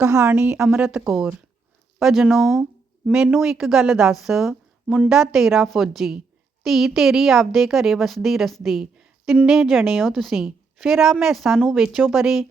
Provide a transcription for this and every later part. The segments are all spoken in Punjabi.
ਕਹਾਣੀ ਅੰਮ੍ਰਿਤ ਕੌਰ। ਭਜਨੋਂ, ਮੈਨੂੰ ਇੱਕ ਗੱਲ ਦੱਸ, ਮੁੰਡਾ ਤੇਰਾ ਫੌਜੀ, ਧੀ ਤੇਰੀ ਆਪਦੇ ਘਰੇ ਵਸਦੀ ਰਸਦੀ, ਤਿੰਨੇ ਜਣੇ ਹੋ ਤੁਸੀਂ, ਫਿਰ ਆ ਮੈਸਾਂ ਨੂੰ ਵੇਚੋ ਪਰੇ।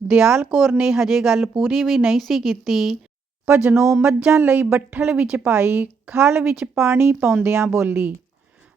ਦਿਆਲ ਕੌਰ ਨੇ ਹਜੇ ਗੱਲ ਪੂਰੀ ਵੀ ਨਹੀਂ ਸੀ ਕੀਤੀ। ਭਜਨੋਂ ਮੱਝਾਂ ਲਈ ਬੱਠਲ ਵਿੱਚ ਪਾਈ, ਖਲ ਵਿੱਚ ਪਾਣੀ ਪਾਉਂਦਿਆਂ ਬੋਲੀ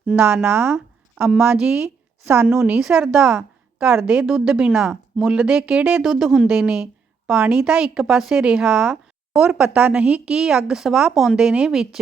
ਨਾ ਨਾ ਅੰਮਾ ਜੀ, ਸਾਨੂੰ ਨਹੀਂ ਸਰਦਾ, ਘਰ ਦੇ ਦੁੱਧ ਬਿਨਾ, ਮੁੱਲ ਦੇ ਕਿਹੜੇ ਦੁੱਧ ਹੁੰਦੇ ਨੇ? ਪਾਣੀ ਤਾਂ ਇੱਕ ਪਾਸੇ ਰਿਹਾ, ਹੋਰ ਪਤਾ ਨਹੀਂ ਕੀ ਅੱਗ ਸਵਾਹ ਪਾਉਂਦੇ ਨੇ ਵਿੱਚ।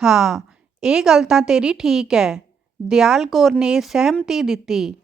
ਹਾਂ, ਇਹ ਗੱਲ ਤਾਂ ਤੇਰੀ ਠੀਕ ਹੈ ਦਿਆਲ ਕੌਰ ਨੇ ਸਹਿਮਤੀ ਦਿੱਤੀ।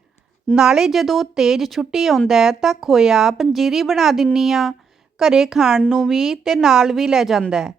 ਨਾਲੇ ਜਦੋਂ ਤੇਜ ਛੁੱਟੀ ਆਉਂਦਾ ਤਾਂ ਖੋਇਆ ਪੰਜੀਰੀ ਬਣਾ ਦਿੰਨੀ ਆ, ਘਰੇ ਖਾਣ ਨੂੰ ਵੀ ਤੇ ਨਾਲ ਵੀ ਲੈ ਜਾਂਦਾ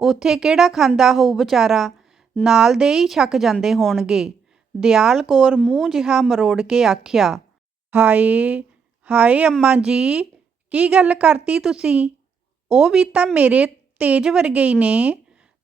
ਉੱਥੇ ਕਿਹੜਾ ਖਾਂਦਾ ਹੋਊ ਵਿਚਾਰਾ? ਨਾਲ ਦੇ ਹੀ ਛੱਕ ਜਾਂਦੇ ਹੋਣਗੇ। ਦਿਆਲ ਕੌਰ ਮੂੰਹ ਜਿਹਾ ਮਰੋੜ ਕੇ ਆਖਿਆ, ਹਾਏ ਹਾਏ ਅੰਮਾ ਜੀ ਕੀ ਗੱਲ ਕਰਤੀ ਤੁਸੀਂ? ਉਹ ਵੀ ਤਾਂ ਮੇਰੇ ਤੇਜ ਵਰਗੇ ਹੀ ਨੇ।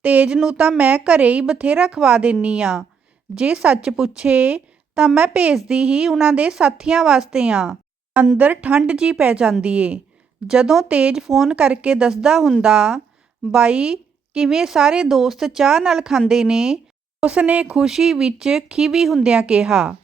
ਤੇਜ ਨੂੰ ਤਾਂ ਮੈਂ ਘਰੇ ਹੀ ਬਥੇਰਾ ਖਵਾ ਦਿੰਨੀ ਆ। ਜੇ ਸੱਚ ਪੁੱਛੇ ਤਾਂ ਮੈਂ ਭੇਜਦੀ ਹੀ ਉਹਨਾਂ ਦੇ ਸਾਥੀਆਂ ਵਾਸਤੇ ਆ। ਅੰਦਰ ਠੰਡ ਜੀ ਪੈ ਜਾਂਦੀ ਏ। ਜਦੋਂ ਤੇਜ ਫੋਨ ਕਰਕੇ ਦੱਸਦਾ ਹੁੰਦਾ, ਬਾਈ, ਕਿਵੇਂ ਸਾਰੇ ਦੋਸਤ ਚਾਹ ਨਾਲ ਖਾਂਦੇ ਨੇ? ਉਸਨੇ ਖੁਸ਼ੀ ਵਿੱਚ ਖੀਵੀ ਹੁੰਦਿਆਂ ਕਿਹਾ।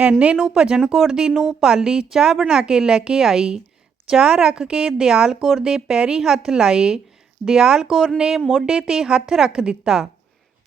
ਐਨੇ ਨੂੰ ਭਜਨ ਕੌਰ ਦੀ ਨੂੰ ਪਾਲੀ ਚਾਹ ਬਣਾ ਕੇ ਲੈ ਕੇ ਆਈ। ਚਾਹ ਰੱਖ ਕੇ ਦਿਆਲ ਕੌਰ ਦੇ ਪੈਰੀ ਹੱਥ ਲਾਏ ਦਿਆਲ ਕੌਰ ਨੇ ਮੋਢੇ ਤੇ ਹੱਥ ਰੱਖ ਦਿੱਤਾ।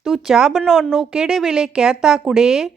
ਤੂੰ ਚਾਹ ਬਣਾਉਣ ਨੂੰ ਕਿਹੜੇ ਵੇਲੇ ਕਹਿਤਾ ਕੁੜੇ?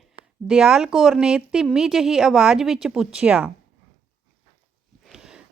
ਦਿਆਲ ਕੌਰ ਨੇ ਧੀਮੀ ਜਿਹੀ ਆਵਾਜ਼ ਵਿੱਚ ਪੁੱਛਿਆ।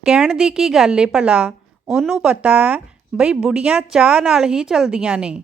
ਕਹਿਣ ਦੀ ਕੀ ਗੱਲ ਏ ਭਲਾ? ਉਹਨੂੰ ਪਤਾ ਬਈ ਬੁੜੀਆਂ ਚਾਹ ਨਾਲ ਹੀ ਚਲਦੀਆਂ ਨੇ।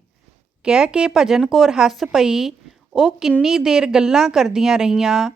ਕਹਿ ਕੇ ਭਜਨ ਕੌਰ ਹੱਸ ਪਈ, ਉਹ ਕਿੰਨੀ ਦੇਰ ਗੱਲਾਂ ਕਰਦੀਆਂ ਰਹੀਆਂ।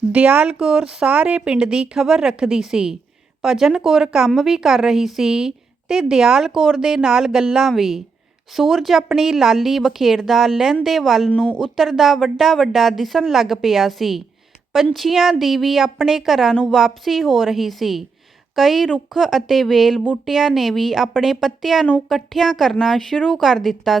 ਦਿਆਲ ਕੌਰ ਸਾਰੇ ਪਿੰਡ ਦੀ ਖਬਰ ਰੱਖਦੀ ਸੀ। ਭਜਨ ਕੌਰ ਕੰਮ ਵੀ ਕਰ ਰਹੀ ਸੀ ਤੇ ਦਿਆਲ ਕੌਰ ਦੇ ਨਾਲ ਗੱਲਾਂ ਵੀ। ਸੂਰਜ ਆਪਣੀ ਲਾਲੀ ਬਖੇਰਦਾ ਲਹਿੰਦੇ ਵੱਲ ਨੂੰ ਉਤਰਦਾ ਵੱਡਾ ਵੱਡਾ ਦਿਸਣ ਲੱਗ ਪਿਆ ਸੀ। ਪੰਛੀਆਂ ਦੀ ਵੀ ਆਪਣੇ ਘਰਾਂ ਨੂੰ ਵਾਪਸੀ ਹੋ ਰਹੀ ਸੀ। ਕਈ ਰੁੱਖ ਅਤੇ ਵੇਲ ਬੂਟਿਆਂ ਨੇ ਵੀ ਆਪਣੇ ਪੱਤਿਆਂ ਨੂੰ ਇਕੱਠਿਆਂ ਕਰਨਾ ਸ਼ੁਰੂ ਕਰ ਦਿੱਤਾ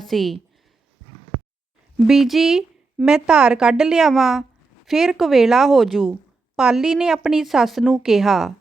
ਸੀ। ਬੀਜੀ, ਮੈਂ ਧਾਰ ਕੱਢ ਲਿਆਵਾਂ, ਫਿਰ ਕਵੇਲਾ ਹੋ ਜੂ, ਪਾਲੀ ਨੇ ਆਪਣੀ ਸੱਸ ਨੂੰ ਕਿਹਾ।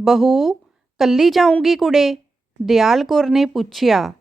ਬਹੂ, ਕੱਲੀ ਜਾਊਂਗੀ ਕੁੜੇ? ਦਿਆਲ ਕੌਰ ਨੇ ਪੁੱਛਿਆ।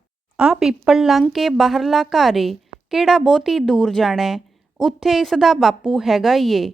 ਆ ਪਿੱਪਲ ਲੰਘ ਕੇ ਬਾਹਰਲਾ ਘਰ ਏ ਕਿਹੜਾ ਬਹੁਤੀ ਦੂਰ ਜਾਣਾ ਉੱਥੇ ਇਸ ਦਾ ਬਾਪੂ ਹੈਗਾ ਹੀ ਏ।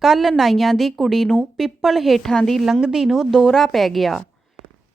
ਕੱਲ ਨਾਈਆਂ ਦੀ ਕੁੜੀ ਨੂੰ ਪਿੱਪਲ ਹੇਠਾਂ ਦੀ ਲੰਘਦੀ ਨੂੰ ਦੋਰਾ ਪੈ ਗਿਆ।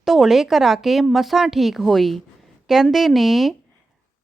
ਢੋਲੇ ਕਰਾ ਕੇ ਮਸਾਂ ਠੀਕ ਹੋਈ। ਕਹਿੰਦੇ ਨੇ,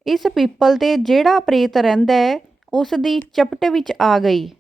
ਇਸ ਪਿੱਪਲ ਤੇ ਜਿਹੜਾ ਪ੍ਰੇਤ ਰਹਿੰਦਾ ਉਸ ਦੀ ਚਪਟ ਵਿੱਚ ਆ ਗਈ।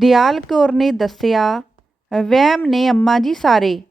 ਦਿਆਲ ਕੌਰ ਨੇ ਦੱਸਿਆ ਵਹਿਮ ਨੇ ਅੰਮਾ ਜੀ ਸਾਰੇ।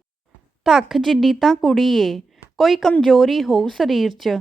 ਧੱਖ ਜਿੰਨੀ ਤਾਂ ਕੁੜੀ ਏ, ਕੋਈ ਕਮਜ਼ੋਰੀ ਹੋਊ ਸਰੀਰ 'ਚ।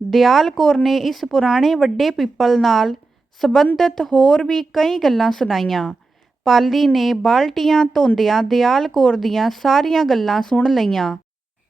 ਦਿਆਲ ਕੌਰ ਨੇ ਇਸ ਪੁਰਾਣੇ ਵੱਡੇ ਪਿੱਪਲ ਨਾਲ ਸੰਬੰਧਿਤ ਹੋਰ ਵੀ ਕਈ ਗੱਲਾਂ ਸੁਣਾਈਆਂ। ਪਾਲੀ ਨੇ ਬਾਲਟੀਆਂ ਧੋਂਦਿਆਂ ਦਿਆਲ ਕੌਰ ਦੀਆਂ ਸਾਰੀਆਂ ਗੱਲਾਂ ਸੁਣ ਲਈਆਂ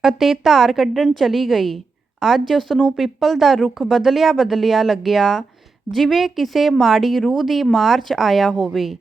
ਅਤੇ ਧਾਰ ਕੱਢਣ ਚਲੀ ਗਈ। ਅੱਜ ਉਸ ਨੂੰ ਪਿੱਪਲ ਦਾ ਰੁੱਖ ਬਦਲਿਆ ਬਦਲਿਆ ਲੱਗਿਆ, ਜਿਵੇਂ ਕਿਸੇ ਮਾੜੀ ਰੂਹ ਦੀ ਮਾਰ 'ਚ ਆਇਆ ਹੋਵੇ।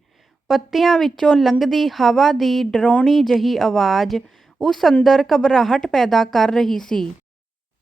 ਪੱਤਿਆਂ ਵਿੱਚੋਂ ਲੰਘਦੀ ਹਵਾ ਦੀ ਡਰਾਉਣੀ ਜਿਹੀ ਆਵਾਜ਼ ਉਸ ਅੰਦਰ ਘਬਰਾਹਟ ਪੈਦਾ ਕਰ ਰਹੀ ਸੀ।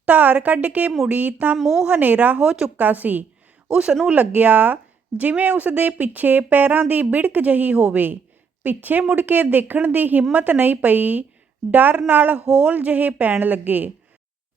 ਧਾਰ ਕੱਢ ਕੇ ਮੁੜੀ ਤਾਂ ਮੂੰਹ ਹਨੇਰਾ ਹੋ ਚੁੱਕਾ ਸੀ। ਉਸ ਨੂੰ ਲੱਗਿਆ ਜਿਵੇਂ ਉਸ ਦੇ ਪਿੱਛੇ ਪੈਰਾਂ ਦੀ ਬਿੜਕ ਜਿਹੀ ਹੋਵੇ। ਪਿੱਛੇ ਮੁੜ ਕੇ ਦੇਖਣ ਦੀ ਹਿੰਮਤ ਨਹੀਂ ਪਈ। ਡਰ ਨਾਲ ਹੋਲ ਜਿਹੇ ਪੈਣ ਲੱਗੇ।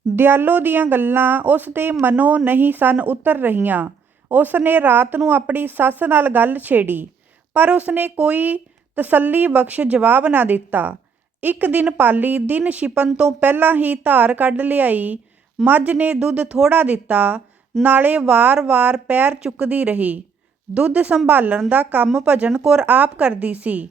ਦਿਆਲੋ ਦੀਆਂ ਗੱਲਾਂ ਉਸ ਦੇ ਮਨੋਂ ਨਹੀਂ ਸਨ ਉਤਰ ਰਹੀਆਂ। ਉਸ ਨੇ ਰਾਤ ਨੂੰ ਆਪਣੀ ਸੱਸ ਨਾਲ ਗੱਲ ਛੇੜੀ। ਪਰ ਉਸਨੇ ਕੋਈ ਤਸੱਲੀ ਬਖਸ਼ ਜਵਾਬ ਨਾ ਦਿੱਤਾ। ਇੱਕ ਦਿਨ ਪਾਲੀ ਦਿਨ ਛਿਪਣ ਤੋਂ ਪਹਿਲਾਂ ਹੀ ਧਾਰ ਕੱਢ ਲਿਆਈ। ਮੱਝ ਨੇ ਦੁੱਧ ਥੋੜਾ ਦਿੱਤਾ, ਨਾਲੇ ਵਾਰ-ਵਾਰ ਪੈਰ ਚੁੱਕਦੀ ਰਹੀ। ਦੁੱਧ ਸੰਭਾਲਣ ਦਾ ਕੰਮ ਭਜਨ ਕੌਰ ਆਪ ਕਰਦੀ ਸੀ।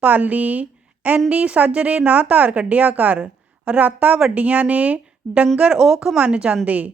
ਪਾਲੀ, ਐਨੀ ਸੱਜਰੇ ਨਾ ਧਾਰ ਕੱਢਿਆ ਕਰ, ਰਾਤਾਂ ਵੱਡੀਆਂ ਨੇ, ਡੰਗਰ ਔਖ ਮੰਨ ਜਾਂਦੇ।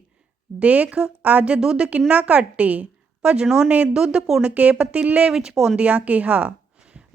ਦੇਖ, ਅੱਜ ਦੁੱਧ ਕਿੰਨਾ ਘੱਟ ਏ। ਭਜਨੋਂ ਨੇ ਦੁੱਧ ਪੁਣ ਕੇ ਪਤੀਲੇ ਵਿੱਚ ਪਾਉਂਦਿਆਂ ਕਿਹਾ,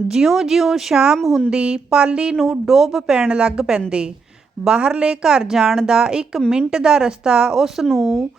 ਜਿਉਂ-ਜਿਉਂ ਸ਼ਾਮ ਹੁੰਦੀ, ਪਾਲੀ ਨੂੰ ਡੋਬ ਪੈਣ ਲੱਗ ਪੈਂਦੇ। ਬਾਹਰਲੇ ਘਰ ਜਾਣ ਦਾ ਇੱਕ ਮਿੰਟ ਦਾ ਰਸਤਾ ਉਸ ਨੂੰ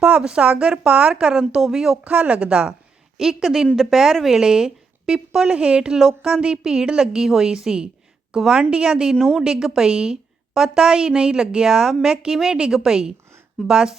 ਭਵਸਾਗਰ ਪਾਰ ਕਰਨ ਤੋਂ ਵੀ ਔਖਾ ਲੱਗਦਾ। ਇੱਕ ਦਿਨ ਦੁਪਹਿਰ ਵੇਲੇ ਪਿੱਪਲ ਹੇਠ ਲੋਕਾਂ ਦੀ ਭੀੜ ਲੱਗੀ ਹੋਈ ਸੀ। ਗਵਾਂਢੀਆਂ ਦੀ ਨੂੰਹ ਡਿੱਗ ਪਈ। ਪਤਾ ਹੀ ਨਹੀਂ ਲੱਗਿਆ, ਮੈਂ ਕਿਵੇਂ ਡਿੱਗ ਪਈ। ਬਸ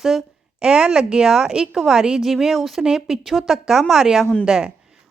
ਐ ਲੱਗਿਆ ਇੱਕ ਵਾਰੀ ਜਿਵੇਂ ਉਸਨੇ ਪਿੱਛੋਂ ਧੱਕਾ ਮਾਰਿਆ ਹੁੰਦਾ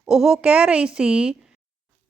ਉਹ ਕਹਿ ਰਹੀ ਸੀ,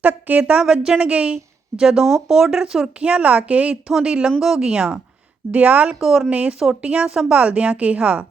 ਧੱਕੇ ਤਾਂ ਵੱਜਣ ਗਈ ਜਦੋਂ ਪਾਊਡਰ ਸੁਰਖੀਆਂ ਲਾ ਕੇ ਇੱਥੋਂ ਦੀ ਲੰਘੋਗੀਆਂ ਦਿਆਲ ਕੌਰ ਨੇ ਸੋਟੀਆਂ ਸੰਭਾਲਦਿਆਂ ਕਿਹਾ,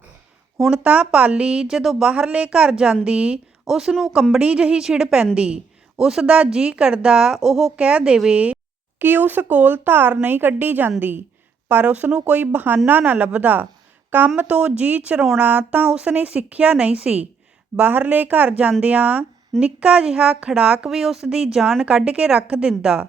ਹੁਣ ਤਾਂ ਪਾਲੀ ਜਦੋਂ ਬਾਹਰਲੇ ਘਰ ਜਾਂਦੀ ਉਸ ਨੂੰ ਕੰਬਣੀ ਜਹੀ ਛਿੜ ਪੈਂਦੀ। ਉਸ ਦਾ ਜੀ ਕਰਦਾ ਉਹ ਕਹਿ ਦੇਵੇ ਕਿ ਉਸ ਕੋਲ ਧਾਰ ਨਹੀਂ ਕੱਢੀ ਜਾਂਦੀ, ਪਰ ਉਸ ਨੂੰ ਕੋਈ ਬਹਾਨਾ ਨਾ ਲੱਭਦਾ। ਕੰਮ ਤੋਂ ਜੀ ਚਰਾਉਣਾ ਤਾਂ ਉਸਨੇ ਸਿੱਖਿਆ ਨਹੀਂ ਸੀ। ਬਾਹਰਲੇ ਘਰ ਜਾਂਦਿਆਂ ਨਿੱਕਾ ਜਿਹਾ ਖੜਾਕ ਵੀ ਉਸ ਦੀ ਜਾਨ ਕੱਢ ਕੇ ਰੱਖ ਦਿੰਦਾ।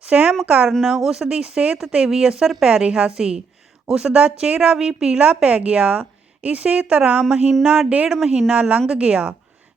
ਸਹਿਮ ਕਾਰਨ ਉਸ ਦੀ ਸਿਹਤ ਤੇ ਵੀ ਅਸਰ ਪੈ ਰਿਹਾ ਸੀ। ਉਸ ਦਾ ਚਿਹਰਾ ਵੀ ਪੀਲਾ ਪੈ ਗਿਆ। ਇਸੇ ਤਰ੍ਹਾਂ ਮਹੀਨਾ ਡੇਢ ਮਹੀਨਾ ਲੰਘ ਗਿਆ।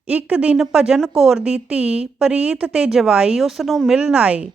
ਇੱਕ ਦਿਨ ਭਜਨ ਕੌਰ ਦੀ ਧੀ ਪ੍ਰੀਤ ਤੇ ਜਵਾਈ ਉਸ ਨੂੰ ਮਿਲਣ ਆਏ।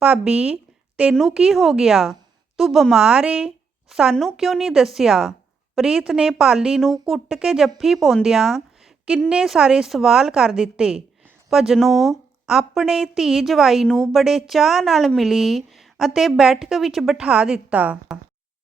ਭਾਬੀ, ਤੈਨੂੰ ਕੀ ਹੋ ਗਿਆ? ਤੂੰ ਬਿਮਾਰ ਏ। ਸਾਨੂੰ ਕਿਉਂ ਨਹੀਂ ਦੱਸਿਆ? ਪ੍ਰੀਤ ਨੇ ਪਾਲੀ ਨੂੰ ਘੁੱਟ ਕੇ ਜੱਫੀ ਪਾਉਂਦਿਆਂ ਕਿੰਨੇ ਸਾਰੇ ਸਵਾਲ ਕਰ ਦਿੱਤੇ। ਭਜਨੋਂ, ਆਪਣੇ ਧੀ ਜਵਾਈ ਨੂੰ ਬੜੇ ਚਾਅ ਨਾਲ ਮਿਲੀ ਅਤੇ ਬੈਠਕ ਵਿੱਚ ਬਿਠਾ ਦਿੱਤਾ।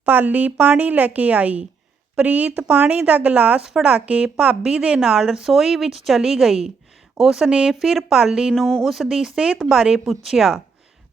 ਪਾਲੀ ਪਾਣੀ ਲੈ ਕੇ ਆਈ। ਪ੍ਰੀਤ ਪਾਣੀ ਦਾ ਗਲਾਸ ਫੜਾ ਕੇ ਭਾਬੀ ਦੇ ਨਾਲ ਰਸੋਈ ਵਿੱਚ ਚਲੀ ਗਈ। ਉਸ ਨੇ ਫਿਰ ਪਾਲੀ ਨੂੰ ਉਸ ਦੀ ਸਿਹਤ ਬਾਰੇ ਪੁੱਛਿਆ।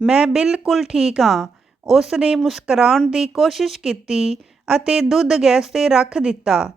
ਮੈਂ ਬਿਲਕੁਲ ਠੀਕ ਹਾਂ। ਉਸ ਨੇ ਮੁਸਕਰਾਉਣ ਦੀ ਕੋਸ਼ਿਸ਼ ਕੀਤੀ ਅਤੇ ਦੁੱਧ ਗੈਸ ਤੇ ਰੱਖ ਦਿੱਤਾ।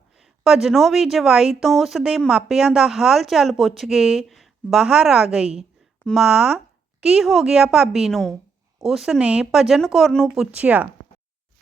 ਭਜਨੋਂ ਵੀ ਜਵਾਈ ਤੋਂ ਉਸ ਦੇ ਮਾਪਿਆਂ ਦਾ ਹਾਲ ਚਾਲ ਪੁੱਛ ਕੇ ਬਾਹਰ ਆ ਗਈ। ਮਾਂ, ਕੀ ਹੋ ਗਿਆ ਭਾਬੀ ਨੂੰ? ਉਸ ਨੇ ਭਜਨ ਕੌਰ ਨੂੰ ਪੁੱਛਿਆ,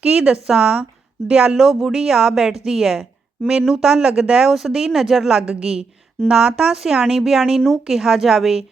ਕੀ ਦੱਸਾਂ? ਦਿਆਲੋ ਬੁੜੀ ਆ ਬੈਠਦੀ ਐ। ਮੈਨੂੰ ਤਾਂ ਲੱਗਦਾ ਉਸ ਦੀ ਨਜ਼ਰ ਲੱਗ ਗਈ। ਨਾ ਤਾਂ ਸਿਆਣੀ ਬਿਆਣੀ ਨੂੰ ਕਿਹਾ ਜਾਵੇ।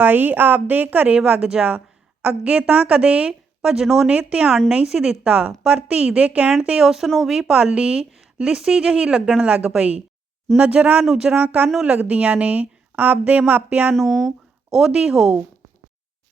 ਭਾਈ ਆਪਦੇ ਘਰੇ ਵਗ ਜਾ। ਅੱਗੇ ਤਾਂ ਕਦੇ ਭਜਨੋਂ ਨੇ ਧਿਆਨ ਨਹੀਂ ਸੀ ਦਿੱਤਾ, ਪਰ ਧੀ ਦੇ ਕਹਿਣ ਤੇ ਉਸ ਨੂੰ ਵੀ ਪਾਲੀ ਲਿੱਸੀ ਜਿਹੀ ਲੱਗਣ ਲੱਗ ਪਈ। ਨਜ਼ਰਾਂ ਨੁਜਰਾਂ ਕਾਹਨੂੰ ਲੱਗਦੀਆਂ ਨੇ, ਆਪਦੇ ਮਾਪਿਆਂ ਨੂੰ ਉਹਦੀ ਹੋਊ।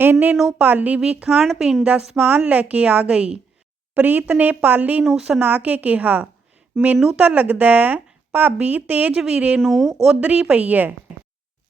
ਇੰਨੇ ਨੂੰ ਪਾਲੀ ਵੀ ਖਾਣ ਪੀਣ ਦਾ ਸਮਾਨ ਲੈ ਕੇ ਆ ਗਈ। ਪ੍ਰੀਤ ਨੇ ਪਾਲੀ ਨੂੰ ਸੁਣਾ ਕੇ ਕਿਹਾ, ਮੈਨੂੰ ਤਾਂ ਲੱਗਦਾ ਭਾਬੀ ਤੇਜ ਵੀਰੇ ਨੂੰ ਉਧਰੀ ਪਈ ਐ।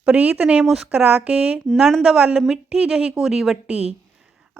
ਪ੍ਰੀਤ ਨੇ ਮੁਸਕਰਾ ਕੇ ਨਣਦ ਵੱਲ ਮਿੱਠੀ ਜਹੀ ਕੂਰੀ ਵੱਟੀ।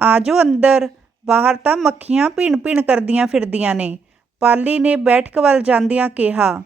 ਆ ਜਾਓ ਅੰਦਰ। ਬਾਹਰ ਤਾਂ ਮੱਖੀਆਂ ਭਿਣ ਭਿਣ ਕਰਦੀਆਂ ਫਿਰਦੀਆਂ ਨੇ। ਪਾਲੀ ਨੇ ਬੈਠਕ ਵੱਲ ਜਾਂਦਿਆਂ ਕਿਹਾ,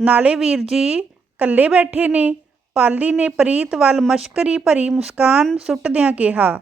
ਨਾਲੇ ਵੀਰ ਜੀ ਕੱਲੇ ਬੈਠੇ ਨੇ? ਪਾਲੀ ਨੇ ਪ੍ਰੀਤ ਵੱਲ ਮਸ਼ਕਰੀ ਭਰੀ ਮੁਸਕਾਨ ਸੁੱਟਦਿਆਂ ਕਿਹਾ,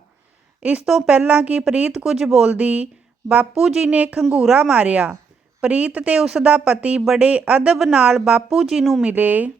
ਇਸ ਤੋਂ ਪਹਿਲਾਂ ਕਿ ਪ੍ਰੀਤ ਕੁਝ ਬੋਲਦੀ? ਬਾਪੂ ਜੀ ਨੇ ਖੰਗੂਰਾ ਮਾਰਿਆ। ਪ੍ਰੀਤ ਤੇ ਉਸ ਦਾ ਪਤੀ ਬੜੇ ਅਦਬ ਨਾਲ ਬਾਪੂ ਜੀ ਨੂੰ ਮਿਲੇ।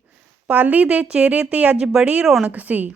ਪਾਲੀ ਦੇ ਚਿਹਰੇ ਤੇ ਅੱਜ ਬੜੀ ਰੌਣਕ ਸੀ।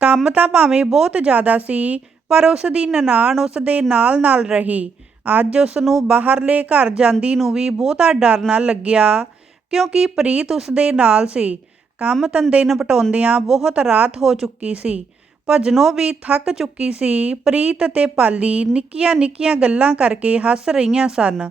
ਕੰਮ ਤਾਂ ਭਾਵੇਂ ਬਹੁਤ ਜ਼ਿਆਦਾ ਸੀ ਪਰ ਉਸ ਦੀ ਨਨਾਣ ਉਸ ਦੇ ਨਾਲ ਨਾਲ ਰਹੀ। ਅੱਜ ਉਸ ਨੂੰ ਬਾਹਰਲੇ ਘਰ ਜਾਂਦੀ ਨੂੰ ਵੀ ਬਹੁਤਾ ਡਰ ਨਾ ਲੱਗਿਆ, ਕਿਉਂਕਿ ਪ੍ਰੀਤ ਉਸ ਦੇ ਨਾਲ ਸੀ। ਕੰਮ ਧੰਦੇ ਨਿਪਟਾਉਂਦਿਆਂ ਬਹੁਤ ਰਾਤ ਹੋ ਚੁੱਕੀ ਸੀ। ਭਜਨੋਂ ਵੀ ਥੱਕ ਚੁੱਕੀ ਸੀ। ਪ੍ਰੀਤ ਤੇ ਪਾਲੀ ਨਿੱਕੀਆਂ ਨਿੱਕੀਆਂ ਗੱਲਾਂ ਕਰਕੇ ਹੱਸ ਰਹੀਆਂ ਸਨ।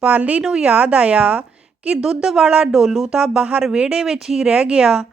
ਪਾਲੀ ਨੂੰ ਯਾਦ ਆਇਆ ਕਿ ਦੁੱਧ ਵਾਲਾ ਡੋਲੂ ਤਾਂ ਬਾਹਰ ਵਿਹੜੇ ਵਿੱਚ ਹੀ ਰਹਿ ਗਿਆ।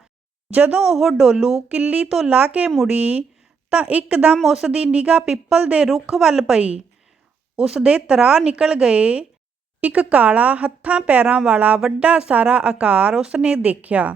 ਜਦੋਂ ਉਹ ਡੋਲੂ ਕਿੱਲੀ ਤੋਂ ਲਾ ਕੇ ਮੁੜੀ ਤਾਂ ਇੱਕਦਮ ਉਸ ਦੀ ਨਿਗਾਹ ਪਿੱਪਲ ਦੇ ਰੁੱਖ ਵੱਲ ਪਈ। ਉਸ ਦੇ ਤਰਾ ਨਿਕਲ ਗਏ। ਇੱਕ ਕਾਲਾ ਹੱਥਾਂ ਪੈਰਾਂ ਵਾਲਾ ਵੱਡਾ ਸਾਰਾ ਆਕਾਰ ਉਸ ਨੇ ਦੇਖਿਆ।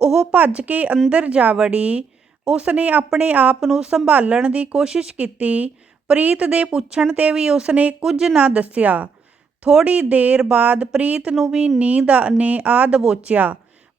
ਉਹ ਭੱਜ ਕੇ ਅੰਦਰ ਜਾ ਵੜੀ। ਉਸ ਨੇ ਆਪਣੇ ਆਪ ਨੂੰ ਸੰਭਾਲਣ ਦੀ ਕੋਸ਼ਿਸ਼ ਕੀਤੀ। ਪ੍ਰੀਤ ਦੇ ਪੁੱਛਣ ਤੇ ਵੀ ਉਸ ਨੇ ਕੁਝ ਨਾ ਦੱਸਿਆ। ਥੋੜੀ ਦੇਰ ਬਾਅਦ ਪ੍ਰੀਤ ਨੂੰ ਵੀ ਨੀਂਦ ਨੇ ਆ ਦਬੋਚਿਆ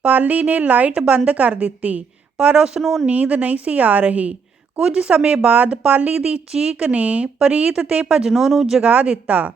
ਪਾਲੀ ਨੇ ਲਾਈਟ ਬੰਦ ਕਰ ਦਿੱਤੀ, ਪਰ ਉਸ ਨੂੰ ਨੀਂਦ ਨਹੀਂ ਸੀ ਆ ਰਹੀ। ਕੁਝ ਸਮੇਂ ਬਾਅਦ ਪਾਲੀ ਦੀ ਚੀਕ ਨੇ ਪ੍ਰੀਤ ਤੇ ਭਜਨੋਂ ਨੂੰ ਜਗਾ ਦਿੱਤਾ।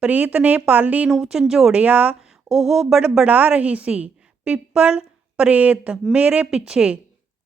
ਪ੍ਰੀਤ ਨੇ ਪਾਲੀ ਨੂੰ ਝੰਜੋੜਿਆ। ਉਹ ਬੜਬੜਾ ਰਹੀ ਸੀ। ਪਿੱਪਲ, ਪ੍ਰੇਤ, ਮੇਰੇ ਪਿੱਛੇ।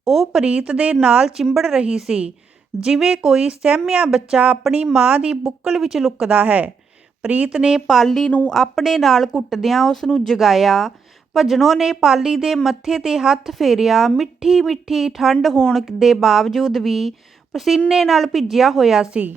ਉਹ ਪ੍ਰੀਤ ਦੇ ਨਾਲ ਚਿੰਬੜ ਰਹੀ ਸੀ। ਜਿਵੇਂ ਕੋਈ ਸਹਿਮਿਆ ਬੱਚਾ ਆਪਣੀ ਮਾਂ ਦੀ ਬੁੱਕਲ ਵਿੱਚ ਲੁਕਦਾ ਹੈ। ਪ੍ਰੀਤ ਨੇ ਪਾਲੀ ਨੂੰ ਆਪਣੇ ਨਾਲ ਘੁੱਟਦਿਆਂ ਉਸ ਨੂੰ ਜਗਾਇਆ। ਭਜਨੋਂ ਨੇ ਪਾਲੀ ਦੇ ਮੱਥੇ ਤੇ ਹੱਥ ਫੇਰਿਆ। ਮਿੱਠੀ ਮਿੱਠੀ ਠੰਡ ਹੋਣ ਦੇ ਬਾਵਜੂਦ ਵੀ ਪਸੀਨੇ ਨਾਲ ਭਿੱਜਿਆ ਹੋਇਆ ਸੀ।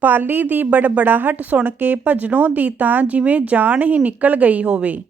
ਪਾਲੀ ਦੀ ਬੜਬੜਾਹਟ ਸੁਣ ਕੇ ਭਜਨੋਂ ਦੀ ਤਾਂ ਜਿਵੇਂ ਜਾਨ ਹੀ ਨਿਕਲ ਗਈ ਹੋਵੇ।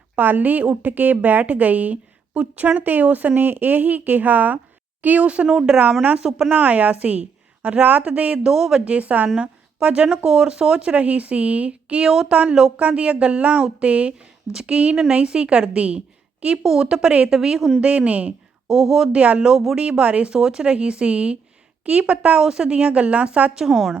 ਪਾਲੀ ਉੱਠ ਕੇ ਬੈਠ ਗਈ। ਪੁੱਛਣ ਤੇ ਉਸ ਨੇ ਇਹੀ ਕਿਹਾ ਕਿ ਉਸ ਨੂੰ ਡਰਾਵਣਾ ਸੁਪਨਾ ਆਇਆ ਸੀ। ਰਾਤ ਦੇ 2 ਵਜੇ ਸਨ। ਭਜਨ ਕੌਰ ਸੋਚ ਰਹੀ ਸੀ ਕਿ ਉਹ ਤਾਂ ਲੋਕਾਂ ਦੀਆਂ ਗੱਲਾਂ ਉੱਤੇ ਯਕੀਨ ਨਹੀਂ ਸੀ ਕਰਦੀ ਕਿ ਭੂਤ ਪ੍ਰੇਤ ਵੀ ਹੁੰਦੇ ਨੇ। ਉਹ ਦਿਆਲੋ ਬੁੜੀ ਬਾਰੇ ਸੋਚ ਰਹੀ ਸੀ ਕੀ ਪਤਾ ਉਸ ਦੀਆਂ ਗੱਲਾਂ ਸੱਚ ਹੋਣ।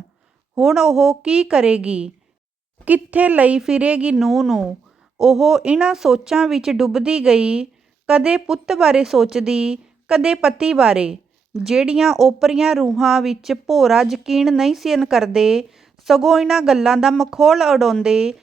ਹੁਣ ਉਹ ਕੀ ਕਰੇਗੀ? ਕਿੱਥੇ ਲਈ ਫਿਰੇਗੀ ਨੂੰ ਨੂੰ? ਉਹ ਇਹਨਾਂ ਸੋਚਾਂ ਵਿੱਚ ਡੁੱਬਦੀ ਗਈ, ਕਦੇ ਪੁੱਤ ਬਾਰੇ ਸੋਚਦੀ, ਕਦੇ ਪਤੀ ਬਾਰੇ। ਜਿਹੜੀਆਂ ਓਪਰੀਆਂ ਰੂਹਾਂ ਵਿੱਚ ਭੋਰਾ ਯਕੀਨ ਨਹੀਂ ਸੀ ਕਰਦੇ, ਸਗੋਂ ਇਹਨਾਂ ਗੱਲਾਂ ਦਾ ਮਖੌਲ ਉਡਾਉਂਦੇ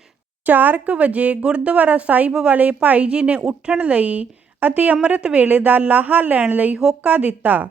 ਚਾਰ ਕੁ ਵਜੇ ਗੁਰਦੁਆਰਾ ਸਾਹਿਬ ਵਾਲੇ ਭਾਈ ਜੀ ਨੇ ਉੱਠਣ ਲਈ ਅਤੇ ਅੰਮ੍ਰਿਤ ਵੇਲੇ ਦਾ ਲਾਹਾ ਲੈਣ ਲਈ ਹੋਕਾ ਦਿੱਤਾ।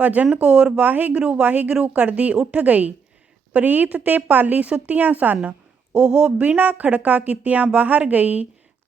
ਭਜਨ ਕੌਰ ਵਾਹਿਗੁਰੂ ਵਾਹਿਗੁਰੂ ਕਰਦੀ ਉੱਠ ਗਈ। ਪ੍ਰੀਤ ਤੇ ਪਾਲੀ ਸੁੱਤੀਆਂ ਸਨ। ਉਹ ਬਿਨਾਂ ਖੜਕਾ ਕੀਤਿਆਂ ਬਾਹਰ ਗਈ।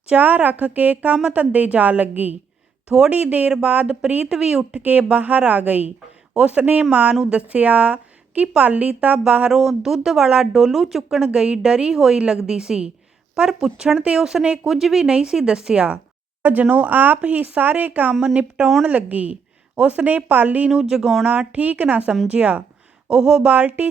ਚਾਹ ਰੱਖ ਕੇ ਕੰਮ ਧੰਦੇ ਜਾ ਲੱਗੀ। ਥੋੜੀ ਦੇਰ ਬਾਅਦ ਪ੍ਰੀਤ ਵੀ ਉੱਠ ਕੇ ਬਾਹਰ ਆ ਗਈ। ਉਸਨੇ ਮਾਂ ਨੂੰ ਦੱਸਿਆ ਕਿ ਪਾਲੀ ਤਾਂ ਬਾਹਰੋਂ ਦੁੱਧ ਵਾਲਾ ਡੋਲੂ ਚੁੱਕਣ ਗਈ ਡਰੀ ਹੋਈ ਲੱਗਦੀ ਸੀ। ਪਰ ਪੁੱਛਣ ਤੇ ਉਸਨੇ ਕੁਝ ਵੀ ਨਹੀਂ ਸੀ ਦੱਸਿਆ। ਭਜਨੋਂ ਆਪ ਹੀ ਸਾਰੇ ਕੰਮ ਨਿਪਟਾਉਣ ਲੱਗੀ। ਉਸਨੇ ਪਾਲੀ ਨੂੰ ਜਗਾਉਣਾ ਠੀਕ ਨਾ ਸਮਝਿਆ। ਉਹ ਬਾਲਟੀ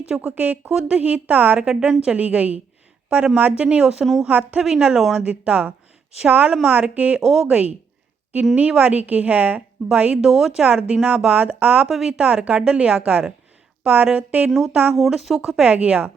ਚੁੱਕ ਕੇ ਖੁਦ ਹੀ ਧਾਰ ਕੱਢਣ ਚਲੀ ਗਈ, ਪਰ ਮੱਝ ਨੇ ਉਸ ਨੂੰ ਹੱਥ ਵੀ ਨਾ ਲਾਉਣ ਦਿੱਤਾ। ਛਾਲ ਮਾਰ ਕੇ ਉਹ ਗਈ। ਕਿੰਨੀ ਵਾਰੀ ਕਿਹਾ, ਬਾਈ, ਦੋ ਚਾਰ ਦਿਨਾਂ ਬਾਅਦ ਆਪ ਵੀ ਧਾਰ ਕੱਢ ਲਿਆ ਕਰ, ਪਰ ਤੈਨੂੰ ਤਾਂ ਹੁਣ ਸੁੱਖ ਪੈ ਗਿਆ।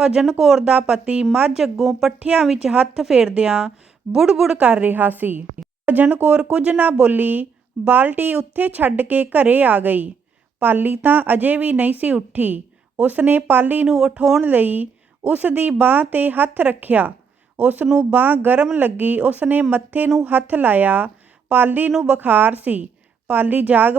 ਭਜਨ ਕੌਰ ਦਾ ਪਤੀ ਮੱਝ ਅੱਗੋਂ ਪੱਠਿਆਂ ਵਿੱਚ ਹੱਥ ਫੇਰਦਿਆਂ ਬੁੜਬੁੜ ਕਰ ਰਿਹਾ ਸੀ। ਭਜਨ ਕੌਰ ਕੁਝ ਨਾ ਬੋਲੀ, ਬਾਲਟੀ ਉੱਥੇ ਛੱਡ ਕੇ ਘਰੇ ਆ ਗਈ। ਪਾਲੀ ਤਾਂ ਅਜੇ ਵੀ ਨਹੀਂ ਸੀ ਉੱਠੀ। ਉਸਨੇ ਪਾਲੀ ਨੂੰ ਉਠਾਉਣ ਲਈ ਉਸ ਦੀ ਬਾਹ ਤੇ ਹੱਥ ਰੱਖਿਆ। ਉਸ ਨੂੰ ਬਾਹ ਗਰਮ ਲੱਗੀ, ਉਸਨੇ ਮੱਥੇ ਨੂੰ ਹੱਥ ਲਾਇਆ। ਪਾਲੀ ਨੂੰ ਬੁਖਾਰ ਸੀ। ਪਾਲੀ ਜਾਗ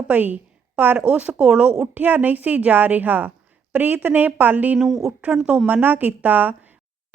ਪਈ, ਪਰ ਉਸ ਕੋਲੋਂ ਉੱਠਿਆ ਨਹੀਂ ਸੀ ਜਾ ਰਿਹਾ। ਪ੍ਰੀਤ ਨੇ ਪਾਲੀ ਨੂੰ ਉੱਠਣ ਤੋਂ ਮਨ੍ਹਾ ਕੀਤਾ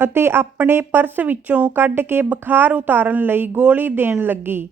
ਅਤੇ ਆਪਣੇ ਪਰਸ ਵਿੱਚੋਂ ਕੱਢ ਕੇ ਬੁਖਾਰ ਉਤਾਰਨ ਲਈ ਗੋਲੀ ਦੇਣ ਲੱਗੀ।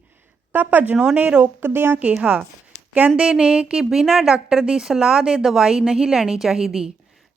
ਤਾਂ ਭਜਨੋਂ ਨੇ ਰੋਕਦਿਆਂ ਕਿਹਾ, ਕਹਿੰਦੇ ਨੇ ਕਿ ਬਿਨਾਂ ਡਾਕਟਰ ਦੀ ਸਲਾਹ ਦੇ ਦਵਾਈ ਨਹੀਂ ਲੈਣੀ ਚਾਹੀਦੀ।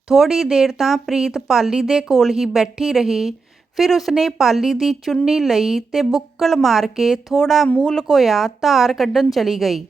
ਥੋੜੀ ਦੇਰ ਤਾਂ ਪ੍ਰੀਤ ਪਾਲੀ ਦੇ ਕੋਲ ਹੀ ਬੈਠੀ ਰਹੀ। ਫਿਰ ਉਸਨੇ ਪਾਲੀ ਦੀ ਚੁੰਨੀ ਲਈ ਤੇ ਬੁੱਕਲ ਮਾਰ ਕੇ ਥੋੜਾ ਮੂੰਹ ਲਕੋਇਆ ਧਾਰ ਕੱਢਣ ਚਲੀ ਗਈ।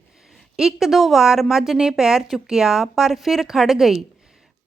ਇੱਕ ਦੋ ਵਾਰ ਮੱਝ ਨੇ ਪੈਰ ਚੁੱਕਿਆ, ਪਰ ਫਿਰ ਖੜ ਗਈ।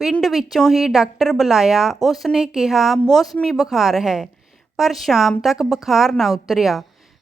ਪਿੰਡ ਵਿੱਚੋਂ ਹੀ ਡਾਕਟਰ ਬੁਲਾਇਆ ਉਸ ਨੇ ਕਿਹਾ, ਮੌਸਮੀ ਬੁਖਾਰ ਹੈ, ਪਰ ਸ਼ਾਮ ਤੱਕ ਬੁਖਾਰ ਨਾ ਉਤਰਿਆ।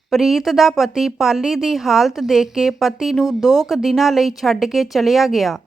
ਪ੍ਰੀਤ ਦਾ ਪਤੀ ਪਾਲੀ ਦੀ ਹਾਲਤ ਦੇਖ ਕੇ ਪਤੀ ਨੂੰ ਦੋ ਕੁ ਦਿਨਾਂ ਲਈ ਛੱਡ ਕੇ ਚਲਿਆ ਗਿਆ।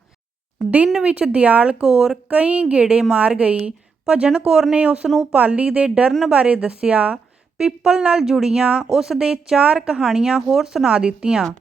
ਦਿਨ ਵਿੱਚ ਦਿਆਲ ਕੌਰ ਕਈ ਗੇੜੇ ਮਾਰ ਗਈ। ਭਜਨ ਕੌਰ ਨੇ ਉਸ ਨੂੰ ਪਾਲੀ ਦੇ ਡਰਨ ਬਾਰੇ ਦੱਸਿਆ। ਪਿੱਪਲ ਨਾਲ ਜੁੜੀਆਂ ਉਸ ਦੇ ਚਾਰ ਕਹਾਣੀਆਂ ਹੋਰ ਸੁਣਾ ਦਿੱਤੀਆਂ।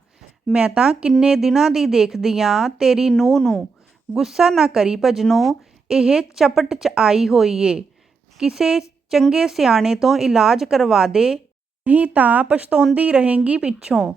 ਮੈਂ ਤਾਂ ਕਿੰਨੇ ਦਿਨਾਂ ਦੀ ਦੇਖਦੀ ਆਂ ਤੇਰੀ ਨੂੰਹ ਨੂੰ। ਗੁੱਸਾ ਨਾ ਕਰੀ ਭਜਨੋਂ, ਇਹ ਚਪਟ ਚ ਆਈ ਹੋਈ ਏ ਕਿਸੇ ਚੰਗੇ ਸਿਆਣੇ ਤੋਂ ਇਲਾਜ ਕਰਵਾ ਦੇ, ਨਹੀਂ ਤਾਂ ਪਛਤਾਉਂਦੀ ਰਹੇਂਗੀ ਪਿੱਛੋਂ।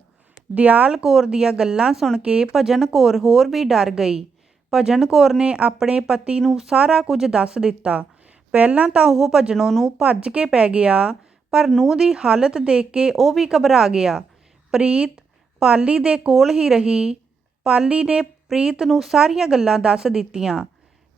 ਦਿਆਲ ਕੌਰ ਦੀਆਂ ਗੱਲਾਂ ਸੁਣ ਕੇ ਭਜਨ ਕੌਰ ਹੋਰ ਵੀ ਡਰ ਗਈ। ਭਜਨ ਕੌਰ ਨੇ ਆਪਣੇ ਪਤੀ ਨੂੰ ਸਾਰਾ ਕੁਝ ਦੱਸ ਦਿੱਤਾ। ਪਹਿਲਾਂ ਤਾਂ ਉਹ ਭਜਨੋਂ ਨੂੰ ਭੱਜ ਕੇ ਪੈ ਗਿਆ, ਪਰ ਨੂੰਹ ਦੀ ਹਾਲਤ ਦੇਖ ਕੇ ਉਹ ਵੀ ਘਬਰਾ ਗਿਆ। ਪ੍ਰੀਤ ਪਾਲੀ ਦੇ ਕੋਲ ਹੀ ਰਹੀ। ਪਾਲੀ ਨੇ ਪ੍ਰੀਤ ਨੂੰ ਸਾਰੀਆਂ ਗੱਲਾਂ ਦੱਸ ਦਿੱਤੀਆਂ।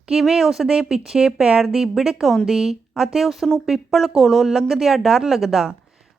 ਕਿਵੇਂ ਉਸ ਦੇ ਪਿੱਛੇ ਪੈਰ ਦੀ ਬਿੜਕ ਆਉਂਦੀ ਅਤੇ ਉਸ ਨੂੰ ਪਿੱਪਲ ਕੋਲੋਂ ਲੰਘਦਿਆਂ ਡਰ ਲੱਗਦਾ।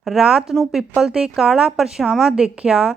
ਰਾਤ ਨੂੰ ਪਿੱਪਲ ਤੇ ਕਾਲਾ ਪਰਛਾਵਾਂ ਦੇਖਿਆ।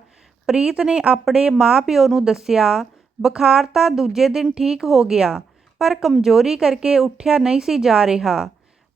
ਪ੍ਰੀਤ ਨੇ ਆਪਣੇ ਮਾਂ-ਪਿਓ ਨੂੰ ਦੱਸਿਆ, ਬੁਖਾਰ ਤਾਂ ਦੂਜੇ ਦਿਨ ਠੀਕ ਹੋ ਗਿਆ, ਪਰ ਕਮਜ਼ੋਰੀ ਕਰਕੇ ਉੱਠਿਆ ਨਹੀਂ ਸੀ ਜਾ ਰਿਹਾ।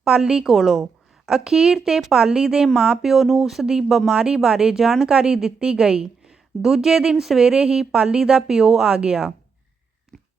ਪਾਲੀ ਕੋਲੋਂ। ਅਖੀਰ ਤੇ ਪਾਲੀ ਦੇ ਮਾਂ-ਪਿਓ ਨੂੰ ਉਸ ਦੀ ਬਿਮਾਰੀ ਬਾਰੇ ਜਾਣਕਾਰੀ ਦਿੱਤੀ ਗਈ। ਦੂਜੇ ਦਿਨ ਸਵੇਰੇ ਹੀ ਪਾਲੀ ਦਾ ਪਿਓ ਆ ਗਿਆ।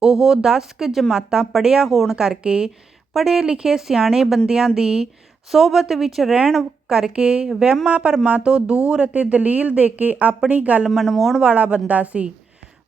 ਉਹ ਦਸ ਕੁ ਜਮਾਤਾਂ ਪੜ੍ਹਿਆ ਹੋਣ ਕਰਕੇ ਪੜ੍ਹੇ ਲਿਖੇ ਸਿਆਣੇ ਬੰਦਿਆਂ ਦੀ ਸੋਬਤ ਵਿੱਚ ਰਹਿਣ ਕਰਕੇ ਵਹਿਮਾਂ ਭਰਮਾਂ ਤੋਂ ਦੂਰ ਅਤੇ ਦਲੀਲ ਦੇ ਕੇ ਆਪਣੀ ਗੱਲ ਮਨਵਾਉਣ ਵਾਲਾ ਬੰਦਾ ਸੀ।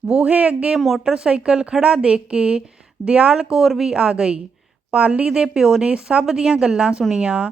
ਬੂਹੇ ਅੱਗੇ ਮੋਟਰਸਾਈਕਲ ਖੜਾ ਦੇਖ ਕੇ ਦਿਆਲ ਕੌਰ ਵੀ ਆ ਗਈ। ਪਾਲੀ ਦੇ ਪਿਓ ਨੇ ਸਭ ਦੀਆਂ ਗੱਲਾਂ ਸੁਣੀਆਂ,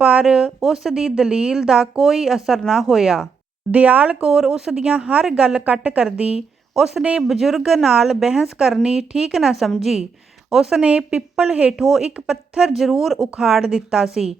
ਪਰ ਉਸ ਦੀ ਦਲੀਲ ਦਾ ਕੋਈ ਅਸਰ ਨਾ ਹੋਇਆ। ਦਿਆਲ ਕੌਰ ਉਸ ਦੀਆਂ ਹਰ ਗੱਲ ਕੱਟ ਕਰਦੀ ਉਸ ਨੇ ਬਜ਼ੁਰਗ ਨਾਲ ਬਹਿਸ ਕਰਨੀ ਠੀਕ ਨਾ ਸਮਝੀ। ਉਸ ਨੇ ਪਿੱਪਲ ਹੇਠੋਂ ਇੱਕ ਪੱਥਰ ਜ਼ਰੂਰ ਉਖਾੜ ਦਿੱਤਾ ਸੀ,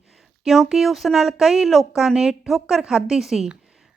ਕਿਉਂਕਿ ਉਸ ਨਾਲ ਕਈ ਲੋਕਾਂ ਨੇ ਠੋਕਰ ਖਾਧੀ ਸੀ।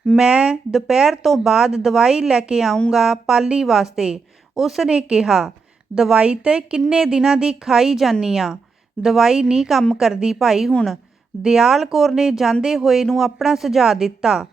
ਮੈਂ ਦੁਪਹਿਰ ਤੋਂ ਬਾਅਦ ਦਵਾਈ ਲੈ ਕੇ ਆਉਂਗਾ ਪਾਲੀ ਵਾਸਤੇ ਉਸ ਨੇ ਕਿਹਾ। ਦਵਾਈ ਤੇ ਕਿੰਨੇ ਦਿਨਾਂ ਦੀ ਖਾਈ ਜਾਨੀ ਆ? ਦਵਾਈ ਨਹੀਂ ਕੰਮ ਕਰਦੀ ਭਾਈ ਹੁਣ। ਦਿਆਲ ਕੌਰ ਨੇ ਜਾਂਦੇ ਹੋਏ ਨੂੰ ਆਪਣਾ ਸੁਝਾਅ ਦਿੱਤਾ।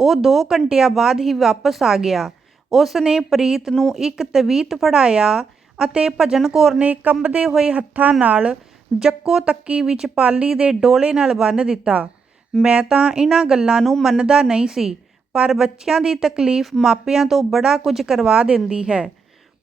ਉਹ ਦੋ ਘੰਟਿਆਂ ਬਾਅਦ ਹੀ ਵਾਪਸ ਆ ਗਿਆ। ਉਸ ਨੇ ਪ੍ਰੀਤ ਨੂੰ ਇੱਕ ਤਵੀਤ ਫੜਾਇਆ ਅਤੇ ਭਜਨ ਕੌਰ ਨੇ ਕੰਬਦੇ ਹੋਏ ਹੱਥਾਂ ਨਾਲ ਜੱਕੋ ਤੱਕੀ ਵਿੱਚ ਪਾਲੀ ਦੇ ਡੋਲੇ ਨਾਲ ਬੰਨ੍ਹ ਦਿੱਤਾ। ਮੈਂ ਤਾਂ ਇਹਨਾਂ ਗੱਲਾਂ ਨੂੰ ਮੰਨਦਾ ਨਹੀਂ ਸੀ, ਪਰ ਬੱਚਿਆਂ ਦੀ ਤਕਲੀਫ ਮਾਪਿਆਂ ਤੋਂ ਬੜਾ ਕੁਝ ਕਰਵਾ ਦਿੰਦੀ ਹੈ।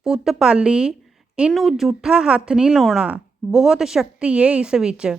ਪੁੱਤ ਪਾਲੀ, ਇਹਨੂੰ ਝੂਠਾ ਹੱਥ ਨਹੀਂ ਲਾਉਣਾ, ਬਹੁਤ ਸ਼ਕਤੀ ਏ ਇਸ ਵਿੱਚ।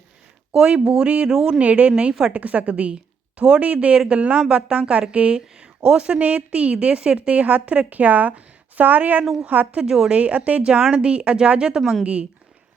ਕੋਈ ਬੁਰੀ ਰੂਹ ਨੇੜੇ ਨਹੀਂ ਫਟਕ ਸਕਦੀ। ਥੋੜ੍ਹੀ ਦੇਰ ਗੱਲਾਂ ਬਾਤਾਂ ਕਰਕੇ ਉਸ ਨੇ ਧੀ ਦੇ ਸਿਰ ਤੇ ਹੱਥ ਰੱਖਿਆ, ਸਾਰਿਆਂ ਨੂੰ ਹੱਥ ਜੋੜੇ ਅਤੇ ਜਾਣ ਦੀ ਇਜਾਜ਼ਤ ਮੰਗੀ।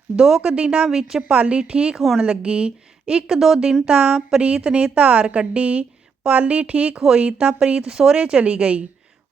ਦੋ ਕੁ ਦਿਨਾਂ ਵਿੱਚ ਪਾਲੀ ਠੀਕ ਹੋਣ ਲੱਗੀ। ਇੱਕ ਦੋ ਦਿਨ ਤਾਂ ਪ੍ਰੀਤ ਨੇ ਧਾਰ ਕੱਢੀ, ਪਾਲੀ ਠੀਕ ਹੋਈ ਤਾਂ ਪ੍ਰੀਤ ਸਹੁਰੇ ਚਲੀ ਗਈ।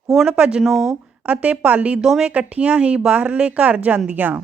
ਹੁਣ ਭਜਨੋਂ ਅਤੇ ਪਾਲੀ ਦੋਵੇਂ ਇਕੱਠੀਆਂ ਹੀ ਬਾਹਰਲੇ ਘਰ ਜਾਂਦੀਆਂ।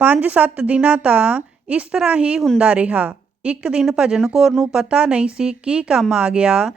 ਪੰਜ ਸੱਤ ਦਿਨਾਂ ਤਾਂ ਇਸ ਤਰ੍ਹਾਂ ਹੀ ਹੁੰਦਾ ਰਿਹਾ। ਇੱਕ ਦਿਨ ਭਜਨ ਕੌਰ ਨੂੰ ਪਤਾ ਨਹੀਂ ਸੀ ਕੀ ਕੰਮ ਆ ਗਿਆ।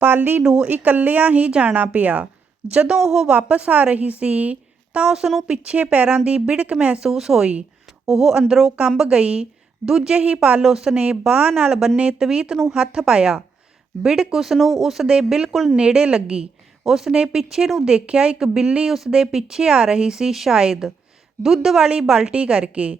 ਪਾਲੀ ਨੂੰ ਇਕੱਲਿਆਂ ਹੀ ਜਾਣਾ ਪਿਆ। ਜਦੋਂ ਉਹ ਵਾਪਸ ਆ ਰਹੀ ਸੀ, ਤਾਂ ਉਸ ਨੂੰ ਪਿੱਛੇ ਪੈਰਾਂ ਦੀ ਬਿੜਕ ਮਹਿਸੂਸ ਹੋਈ। ਉਹ ਅੰਦਰੋਂ ਕੰਬ ਗਈ। ਦੂਜੇ ਹੀ ਪਲ ਉਸ ਨੇ ਬਾਹ ਨਾਲ ਬੰਨੇ ਤਵੀਤ ਨੂੰ ਹੱਥ ਪਾਇਆ। ਬਿੜਕ ਉਸ ਨੂੰ ਉਸ ਦੇ ਬਿਲਕੁਲ ਨੇੜੇ ਲੱਗੀ। ਉਸ ਨੇ ਪਿੱਛੇ ਨੂੰ ਦੇਖਿਆ ਇੱਕ ਬਿੱਲੀ ਉਸ ਦੇ ਪਿੱਛੇ ਆ ਰਹੀ ਸੀ ਸ਼ਾਇਦ। ਦੁੱਧ ਵਾਲੀ ਬਾਲਟੀ ਕਰਕੇ।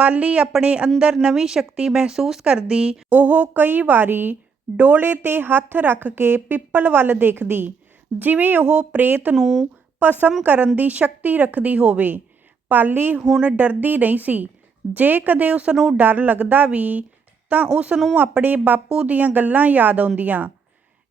ਪਾਲੀ ਆਪਣੇ ਅੰਦਰ ਨਵੀਂ ਸ਼ਕਤੀ ਮਹਿਸੂਸ ਕਰਦੀ, ਉਹ ਕਈ ਵਾਰੀ ਡੋਲੇ ਤੇ ਹੱਥ ਰੱਖ ਕੇ ਪਿੱਪਲ ਵੱਲ ਦੇਖਦੀ, ਜਿਵੇਂ ਉਹ ਪ੍ਰੇਤ ਨੂੰ ਭਸਮ ਕਰਨ ਦੀ ਸ਼ਕਤੀ ਰੱਖਦੀ ਹੋਵੇ। ਪਾਲੀ ਹੁਣ ਡਰਦੀ ਨਹੀਂ ਸੀ। ਜੇ ਕਦੇ ਉਸ ਨੂੰ ਡਰ ਲੱਗਦਾ ਵੀ, ਤਾਂ ਉਸ ਨੂੰ ਆਪਣੇ ਬਾਪੂ ਦੀਆਂ ਗੱਲਾਂ ਯਾਦ ਆਉਂਦੀਆਂ।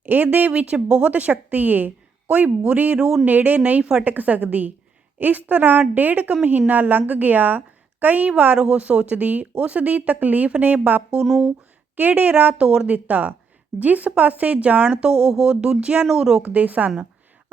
ਇਹਦੇ ਵਿੱਚ ਬਹੁਤ ਸ਼ਕਤੀ ਏ, ਕੋਈ ਬੁਰੀ ਰੂਹ ਨੇੜੇ ਨਹੀਂ ਫਟਕ ਸਕਦੀ। ਇਸ ਤਰ੍ਹਾਂ ਡੇਢ ਕੁ ਮਹੀਨਾ ਲੰਘ ਗਿਆ ਕਈ ਵਾਰ ਉਹ ਸੋਚਦੀ, ਉਸ ਦੀ ਤਕਲੀਫ ਨੇ ਬਾਪੂ ਨੂੰ ਕਿਹੜੇ ਰਾਹ ਤੋਰ ਦਿੱਤਾ? ਜਿਸ ਪਾਸੇ ਜਾਣ ਤੋਂ ਉਹ ਦੂਜਿਆਂ ਨੂੰ ਰੋਕਦੇ ਸਨ।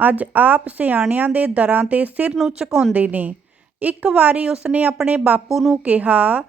ਅੱਜ ਆਪ ਸਿਆਣਿਆਂ ਦੇ ਦਰਾਂ ਤੇ ਸਿਰ ਨੂੰ ਝੁਕਾਉਂਦੇ ਨੇ। ਇੱਕ ਵਾਰੀ ਉਸਨੇ ਆਪਣੇ ਬਾਪੂ ਨੂੰ ਕਿਹਾ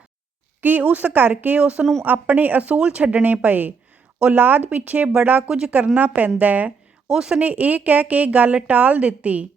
ਕਿ ਉਸ ਕਰਕੇ ਉਸ ਨੂੰ ਆਪਣੇ ਅਸੂਲ ਛੱਡਣੇ ਪਏ। ਔਲਾਦ ਪਿੱਛੇ ਬੜਾ ਕੁਝ ਕਰਨਾ ਪੈਂਦਾ ਹੈ। ਉਸ ਨੇ ਇਹ ਕਹਿ ਕੇ ਗੱਲ ਟਾਲ ਦਿੱਤੀ।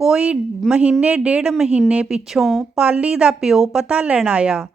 ਕੋਈ ਮਹੀਨੇ, ਡੇਢ ਮਹੀਨੇ ਪਿੱਛੋਂ ਪਾਲੀ ਦਾ ਪਿਓ ਪਤਾ ਲੈਣ ਆਇਆ।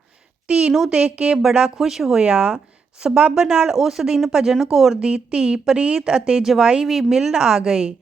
ਧੀ ਨੂੰ ਦੇਖ ਕੇ ਬੜਾ ਖੁਸ਼ ਹੋਇਆ। ਸਬੱਬ ਨਾਲ ਉਸ ਦਿਨ ਭਜਨ ਕੌਰ ਦੀ ਧੀ ਪ੍ਰੀਤ ਅਤੇ ਜਵਾਈ ਵੀ ਮਿਲਣ ਆ ਗਏ।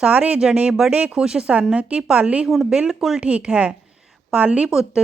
ਸਾਰੇ ਜਣੇ ਬੜੇ ਖੁਸ਼ ਸਨ ਕਿ ਪਾਲੀ ਹੁਣ ਬਿਲਕੁਲ ਠੀਕ ਹੈ। ਪਾਲੀ ਪੁੱਤ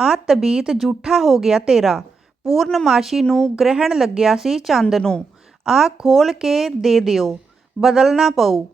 ਆ ਤਬੀਤ ਜੂਠਾ ਹੋ ਗਿਆ ਤੇਰਾ। ਪੂਰਨਮਾਸ਼ੀ ਨੂੰ ਗ੍ਰਹਿਣ ਲੱਗਿਆ ਸੀ ਚੰਦ ਨੂੰ। ਆ ਖੋਲ ਕੇ ਦੇ ਦਿਓ। ਬਦਲਣਾ ਪਊ।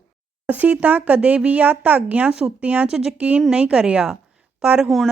ਅਸੀਂ ਤਾਂ ਕਦੇ ਵੀ ਆਹ ਧਾਗਿਆਂ ਸੂਤਿਆਂ 'ਚ ਯਕੀਨ ਨਹੀਂ ਕਰਿਆ। ਪਰ ਹੁਣ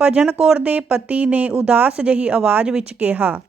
ਭਜਨ ਕੌਰ ਦੇ ਪਤੀ ਨੇ ਉਦਾਸ ਜਿਹੀ ਆਵਾਜ਼ ਵਿੱਚ ਕਿਹਾ,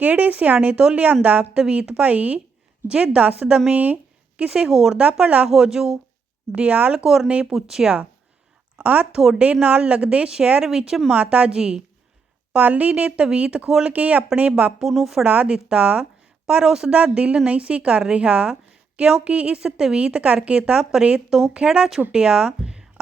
ਕਿਹੜੇ ਸਿਆਣੇ ਤੋਂ ਲਿਆਂਦਾ ਤਵੀਤ ਭਾਈ? ਜੇ ਦੱਸ ਦਵੇਂ, ਕਿਸੇ ਹੋਰ ਦਾ ਭਲਾ ਹੋ ਜੂ ਦਿਆਲ ਕੌਰ ਨੇ ਪੁੱਛਿਆ ਆ ਤੁਹਾਡੇ ਨਾਲ ਲੱਗਦੇ ਸ਼ਹਿਰ ਵਿੱਚ ਮਾਤਾ ਜੀ। ਪਾਲੀ ਨੇ ਤਵੀਤ ਖੋਲ ਕੇ ਆਪਣੇ ਬਾਪੂ ਨੂੰ ਫੜਾ ਦਿੱਤਾ, ਪਰ ਉਸ ਦਾ ਦਿਲ ਨਹੀਂ ਸੀ ਕਰ ਰਿਹਾ। ਕਿਉਂਕਿ ਇਸ ਤਵੀਤ ਕਰਕੇ ਤਾਂ ਪ੍ਰੇਤ ਤੋਂ ਖਹਿੜਾ ਛੁੱਟਿਆ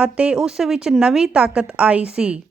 ਅਤੇ ਉਸ ਵਿੱਚ ਨਵੀਂ ਤਾਕਤ ਆਈ ਸੀ।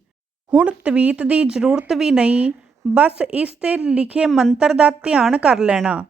ਹੁਣ ਤਵੀਤ ਦੀ ਜ਼ਰੂਰਤ ਵੀ ਨਹੀਂ, ਬਸ ਇਸ ਤੇ ਲਿਖੇ ਮੰਤਰ ਦਾ ਧਿਆਨ ਕਰ ਲੈਣਾ।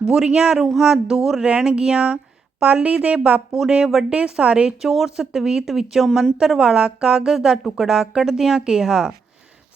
ਬੁਰੀਆਂ ਰੂਹਾਂ ਦੂਰ ਰਹਿਣਗੀਆਂ। ਪਾਲੀ ਦੇ ਬਾਪੂ ਨੇ ਵੱਡੇ ਸਾਰੇ ਚੋਰਸ ਤਵੀਤ ਵਿੱਚੋਂ ਮੰਤਰ ਵਾਲਾ ਕਾਗਜ਼ ਦਾ ਟੁਕੜਾ ਕੱਢਦਿਆਂ ਕਿਹਾ,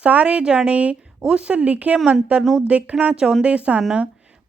ਸਾਰੇ ਜਾਣੇ ਉਸ ਲਿਖੇ ਮੰਤਰ ਨੂੰ ਦੇਖਣਾ ਚਾਹੁੰਦੇ ਸਨ।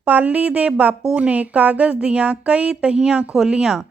ਪਾਲੀ ਦੇ ਬਾਪੂ ਨੇ ਕਾਗਜ਼ ਦੀਆਂ ਕਈ ਤਹੀਆਂ ਖੋਲ੍ਹੀਆਂ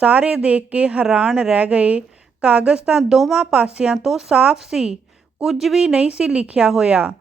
ਸਾਰੇ ਦੇਖ ਕੇ ਹੈਰਾਨ ਰਹਿ ਗਏ। ਕਾਗਜ਼ ਤਾਂ ਦੋਵਾਂ ਪਾਸਿਆਂ ਤੋਂ ਸਾਫ਼ ਸੀ। ਕੁਝ ਵੀ ਨਹੀਂ ਸੀ ਲਿਖਿਆ ਹੋਇਆ।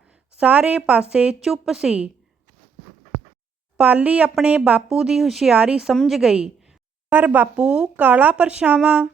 ਸਾਰੇ ਪਾਸੇ ਚੁੱਪ ਸੀ। ਪਾਲੀ ਆਪਣੇ ਬਾਪੂ ਦੀ ਹੁਸ਼ਿਆਰੀ ਸਮਝ ਗਈ। ਪਰ ਬਾਪੂ ਕਾਲਾ ਪਰਛਾਵਾਂ।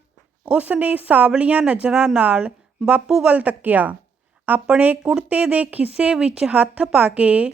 ਉਸ ਨੇ ਸਾਵਲੀਆਂ ਨਜ਼ਰਾਂ ਨਾਲ ਬਾਪੂ ਵੱਲ ਤੱਕਿਆ। ਆਪਣੇ ਕੁੜਤੇ ਦੇ ਖਿੱਸੇ ਵਿੱਚ ਹੱਥ ਪਾ ਕੇ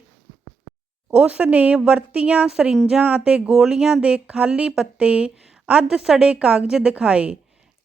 ਉਸ ਨੇ ਵਰਤੀਆਂ ਸਰਿੰਜਾਂ ਅਤੇ ਗੋਲੀਆਂ ਦੇ ਖਾਲੀ ਪੱਤੇ ਅੱਧ ਸੜੇ ਕਾਗਜ਼ ਦਿਖਾਏ।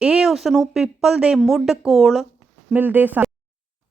ਇਹ ਉਸ ਨੂੰ ਪਿੱਪਲ ਦੇ ਮੁੱਢ ਕੋਲ ਮਿਲਦੇ ਸਨ।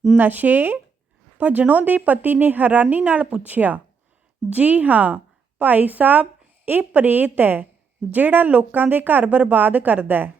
ਨਸ਼ੇ? ਭਜਨੋਂ ਦੇ ਪਤੀ ਨੇ ਹੈਰਾਨੀ ਨਾਲ ਪੁੱਛਿਆ। ਜੀ ਹਾਂ, ਭਾਈ ਸਾਹਿਬ, ਇਹ ਪ੍ਰੇਤ ਹੈ, ਜਿਹੜਾ ਲੋਕਾਂ ਦੇ ਘਰ ਬਰਬਾਦ ਕਰਦਾ ਹੈ।